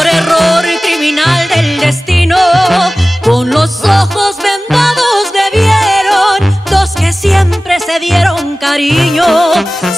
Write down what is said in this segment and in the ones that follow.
por error criminal del destino. Con los ojos vendados bebieron dos que siempre se dieron cariño.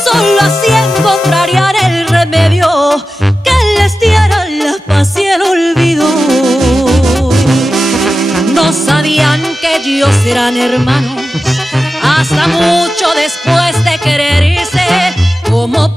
Solo así encontrarían el remedio que les diera la paz y el olvido. No sabían que ellos eran hermanos hasta mucho después de querer irse como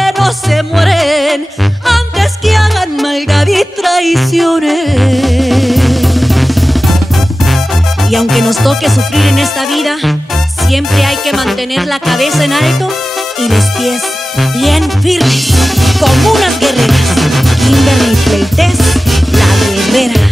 Y aunque nos toque sufrir en esta vida, siempre hay que mantener la cabeza en alto y los pies bien firmes, como unas guerreras. Kimberly Pleites, la guerrera.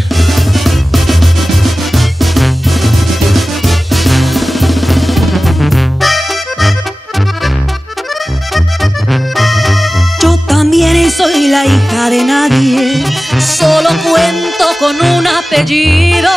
soy la hija de nadie, solo cuento con un apellido.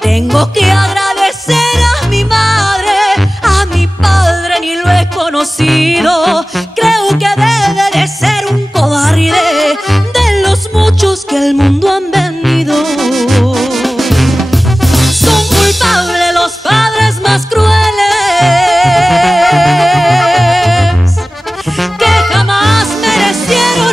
Tengo que agradecer a mi madre, a mi padre ni lo he conocido. Creo que debe de ser un cobarde de los muchos que el mundo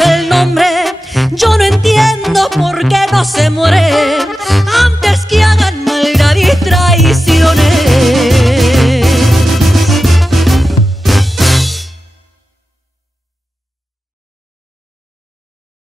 el nombre. Yo no entiendo por qué no se muere. A